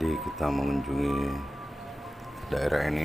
Jadi kita mengunjungi daerah ini.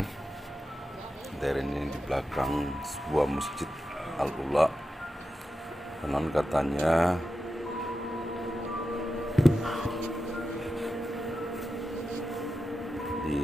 Daerah ini di belakang sebuah masjid Al Ula. Konon katanya di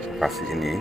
lokasi ini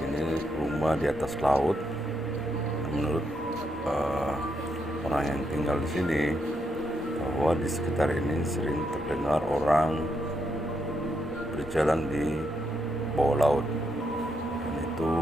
ini rumah di atas laut menurut uh, orang yang tinggal di sini bahwa di sekitar ini sering terdengar orang berjalan di bawah laut. Dan itu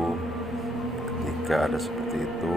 ketika ada seperti itu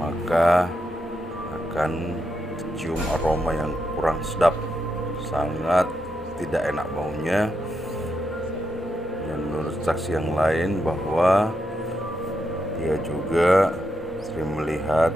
maka akan cium aroma yang kurang sedap. Sangat tidak enak baunya. Dan menurut saksi yang lain bahwa dia juga sering melihat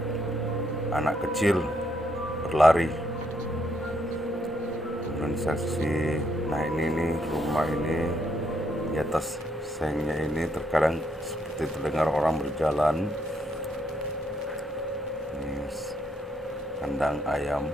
anak kecil berlari. Menurut saksi nah ini nih rumah ini di atas sengnya ini terkadang seperti terdengar orang berjalan. Ini kandang ayam.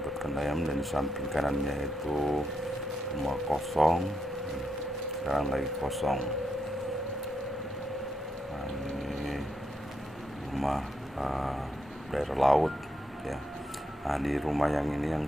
Buat kandang ayam dan di samping kanannya itu rumah kosong. Sekarang lagi kosong. Nah, ini rumah uh, daerah laut ya. Nah di rumah yang ini yang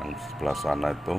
yang sebelah sana itu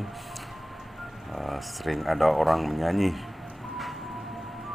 uh, sering ada orang menyanyi.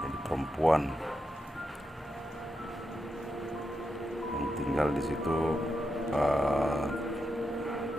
Jadi perempuan. Yang tinggal di situ uh,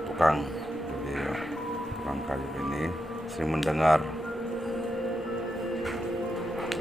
tukang. Jadi tukang kayu ini sering mendengar.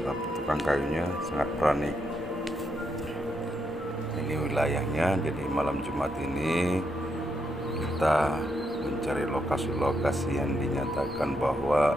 Tapi tukang kayunya sangat berani ini wilayahnya jadi malam Jumat ini kita mencari lokasi-lokasi yang dinyatakan bahwa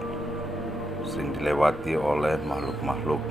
sering dilewati oleh makhluk-makhluk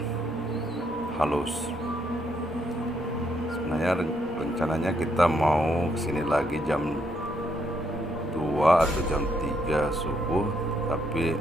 halus. Sebenarnya rencananya kita mau ke sini lagi jam 2 atau jam 3 subuh tapi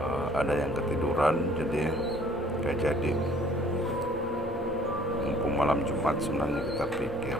uh, ada yang ketiduran jadi gak jadi mumpung malam Jumat sebenarnya kita pikir.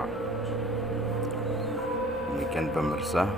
Demikian pemirsa